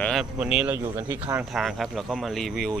ดี๋ยววันนี้เราอยู่กันที่ข้างทางครับ เราก็มารีวิว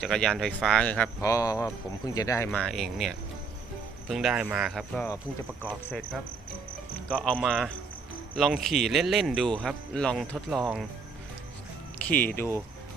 จักรยานไฟฟ้ากันครับ เพราะว่าผมเพิ่งจะได้มาเองเนี่ย เพิ่งได้มาครับ ก็เพิ่งจะประกอบเสร็จครับ ก็เอามาลองขี่เล่นๆดูครับ ลองทดลองขี่ดู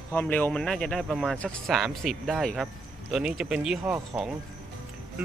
ความเร็วมันน่าจะได้ประมาณสัก 30 ได้ครับ ตัวนี้จะเป็นยี่ห้อของ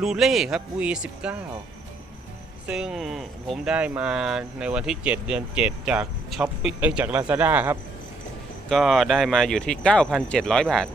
ลูเล่ครับ V19 ซึ่งผมได้มาในวันที่ 7 เดือน 7 จากช้อปปี้เอ้ยจาก Lazada ครับ ก็ได้มาอยู่ที่ 9,700 บาท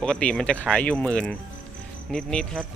ปกติมันจะขายอยู่หมื่นนิดๆครับ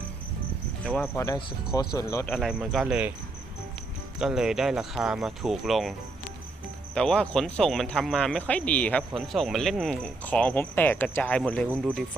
แต่ว่าพอได้โค้ดส่วนลดอะไรมันก็เลย ก็เลยได้ราคามาถูกลง แต่ว่าขนส่งมันทำมาไม่ค่อยดีครับ ขนส่งมันเล่นของผมแตกกระจายหมดเลยคุณดูดิไฟ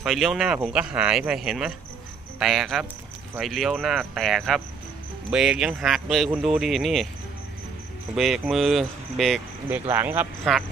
ไฟเลี้ยวหน้าผมก็หายไปเห็นไหมแตกครับ ไฟเลี้ยวหน้าแตกครับ เบรกยังหักเลยคุณดูดินี่ เบรกมือเบรกเบรกหลังครับหัก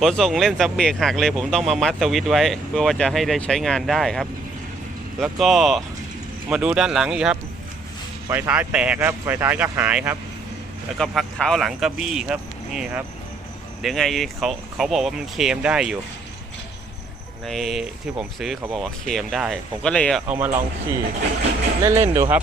ขนส่งเล่นซับเบรกหักเลยผมต้องมามัดสวิตช์ไว้ เพื่อว่าจะให้ได้ใช้งานได้ครับ แล้วก็มาดูด้านหลังอีกครับ ไฟท้ายแตกครับ ไฟท้ายก็หายครับ แล้วก็พักเท้าหลังก็บี้ครับนี่ครับ เดี๋ยวไงเขาเขาบอกว่ามันเคลมได้อยู่ ในที่ผมซื้อเขาบอกว่าเคลมได้ ผมก็เลยเอามาลองขี่เล่นๆดูครับ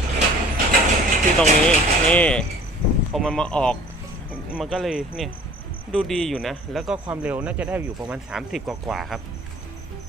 ที่ตรงนี้นี่พอมันมาออกมันก็เลยเนี่ย ดูดีอยู่นะ แล้วก็ความเร็วน่าจะได้อยู่ประมาณ 30 กว่าๆครับ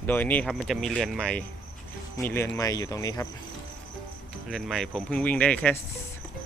โดยนี่ครับมันจะมีเรือนไม้มีเรือนไม้อยู่ตรงนี้ครับ เรือนไม้ผมเพิ่งวิ่งได้แค่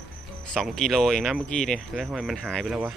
2 กิโลเองนะเมื่อกี้เนี่ย แล้วทำไมมันหายไปแล้ววะ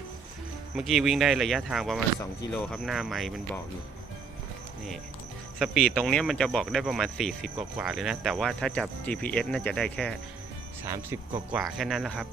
เมื่อกี้วิ่งได้ระยะทางประมาณ 2 กิโลครับ หน้าไม้มันบอกอยู่ นี่ สปีดตรงนี้มันจะบอกได้ประมาณ 40 กว่าๆเลยนะ แต่ว่าถ้าจับ GPS น่าจะได้แค่ 30 กว่ากว่าๆแค่นั้นแหละครับ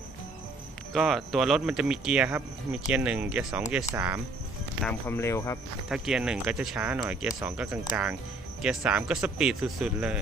ก็ตัวรถมันจะมีเกียร์ครับ มีเกียร์1เกียร์2เกียร์3ตามความเร็วครับ ถ้าเกียร์1ก็จะช้าหน่อย เกียร์2ก็กลางๆ เกียร์3ก็สปีดสุดๆเลย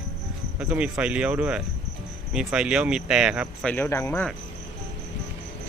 แล้วก็มีไฟเลี้ยวด้วย มีไฟเลี้ยวมีแต่ครับ ไฟเลี้ยวดังมาก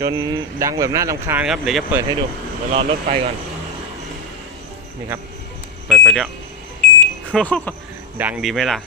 จนดังแบบน่ารำคาญครับ เดี๋ยวจะเปิดให้ดู เดี๋ยวรอรถไปก่อน นี่ครับ เปิดไฟเลี้ยว ดังดีไหมล่ะ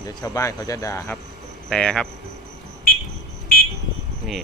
เดี๋ยวชาวบ้านเขาจะด่าครับ แต่ครับ นี่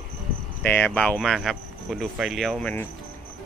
แต่เบามากครับ คุณดูไฟเลี้ยวมัน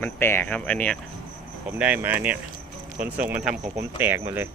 มันแตกครับ อันเนี้ยผมได้มาเนี่ยขนส่งมันทำของผมแตกหมดเลย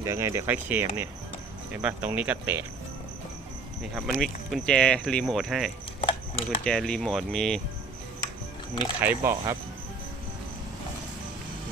เดี๋ยวไงเดี๋ยวค่อยเคมเนี่ยเห็นปะตรงนี้ก็แตกนี่ครับมันมีกุญแจรีโมทให้ มีกุญแจรีโมทมีมีไขเบาะครับ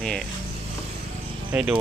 นี่ให้ดู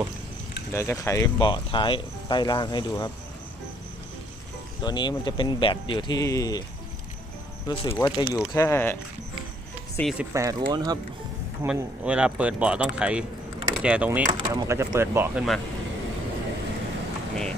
เดี๋ยวจะไขเบาะท้ายใต้ล่างให้ดูครับ ตัวนี้มันจะเป็นแบตอยู่ที่ รู้สึกว่าจะอยู่แค่ 48 โวลต์ครับ มันเวลาเปิดเบาะต้องไขกุญแจตรงนี้ แล้วมันก็จะเปิดเบาะขึ้นมา นี่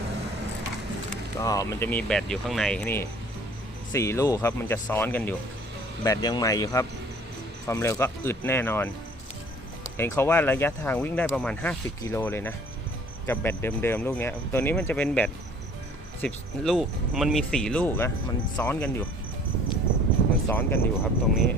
ก็มันจะมีแบตอยู่ข้างในนี่สี่ลูกครับ มันจะซ้อนกันอยู่ แบตยังใหม่อยู่ครับ ความเร็วก็อึดแน่นอน เห็นเขาว่าระยะทางวิ่งได้ประมาณ 50 กิโลเลยนะ กับแบตเดิมๆ ลูกนี้ ตัวนี้มันจะเป็นแบต10 ลูก มันมี 4 ลูกนะ มันซ้อนกันอยู่ มันซ้อนกันอยู่ครับตรงนี้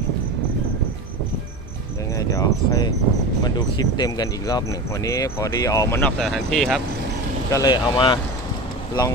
ยังไงเดี๋ยวค่อยมาดูคลิปเต็มกันอีกรอบหนึ่งวันนี้พอดีออกมานอกสถานที่ครับ ก็เลยเอามาลอง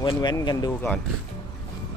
เว้นๆกันดูก่อน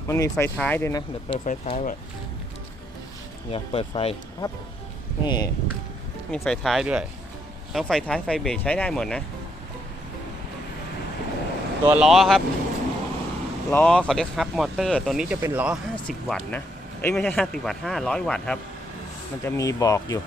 มันมีไฟท้ายด้วยนะ เดี๋ยวเปิดไฟท้ายไว้อย่าเปิดไฟปั๊บนี่มีไฟท้ายด้วยทั้งไฟท้ายไฟเบรกใช้ได้หมดนะ ตัวล้อครับ ล้อเขาเรียกฮับมอเตอร์ ตัวนี้จะเป็นล้อ 50 วัตต์นะเอ้ยไม่ใช่ 50 วัตต์ 500 วัตต์ครับ มันจะมีบอกอยู่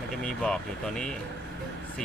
มันจะมีบอกอยู่ตัวนี้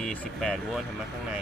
48 โวลต์เห็นไหมข้างใน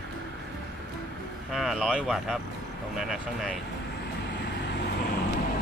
500 วัตต์ครับ ตรงนั้นนะข้างใน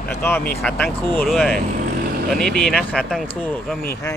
แล้วก็มีขาตั้งคู่ด้วย ตัวนี้ดีนะขาตั้งคู่ก็มีให้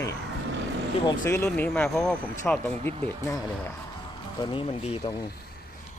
ที่ผมซื้อรุ่นนี้มาเพราะว่าผมชอบตรงดิสเบรกหน้าเลยอะตัวนี้มันดีตรง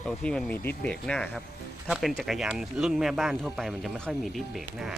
ตรงที่มันมีดิสเบรกหน้าครับ ถ้าเป็นจักรยานรุ่นแม่บ้านทั่วไป มันจะไม่ค่อยมีดิสเบรกหน้า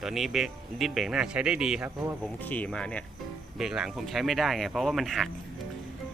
ตัวนี้เบรกดิสเบรกหน้าใช้ได้ดีครับ เพราะว่าผมขี่มาเนี่ยเบรกหลังผมใช้ไม่ได้ไง เพราะว่ามันหัก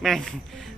แม่ง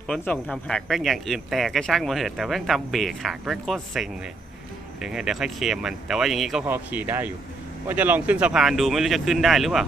ขนส่งทำหักแม่งอย่างอื่นแตกก็ช่างมาเถอะแต่แม่งทำเบรกหักแม่งโคตรเซ็งเลยเดี๋ยวไงเดี๋ยวค่อยเคลมมัน แต่ว่าอย่างนี้ก็พอขี่ได้อยู่ ว่าจะลองขึ้นสะพานดูไม่รู้จะขึ้นได้หรือเปล่า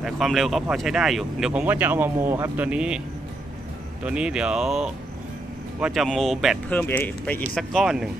แต่ความเร็วก็พอใช้ได้อยู่ เดี๋ยวผมว่าจะเอามาโมครับตัวนี้ ตัวนี้เดี๋ยว ว่าจะโมแบตเพิ่มไปไปอีกสักก้อนหนึ่ง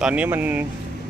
ตอนนี้มัน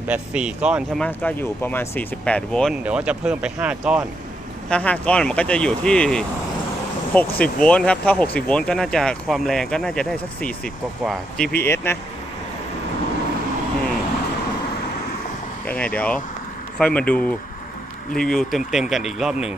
แบต4ก้อนใช่ไหมก็อยู่ประมาณ 48 โวลต์เดี๋ยวว่าจะเพิ่มไป 5 ก้อน ถ้า 5 ก้อนมันก็จะอยู่ที่ 60 โวลต์ครับ ถ้า 60 โวลต์ก็น่าจะความแรงก็น่าจะได้สัก 40 กว่ากว่า GPS นะอืมก็ไงเดี๋ยวค่อยมาดูรีวิวเต็มๆกันอีกรอบหนึ่ง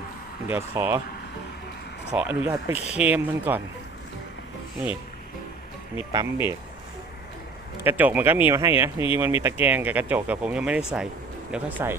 เดี๋ยวขอ ขออนุญาตไปเคมมันก่อน นี่ มีปั๊มเบรกกระจกมันก็มีมาให้นะจริงๆมันมีตะแกรงกับกระจกแต่ผมยังไม่ได้ใส่ เดี๋ยวค่อยใส่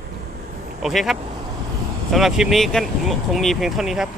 โอเคครับสำหรับคลิปนี้ก็คงมีเพียงเท่านี้ครับ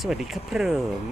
สวัสดีครับเพิ่ม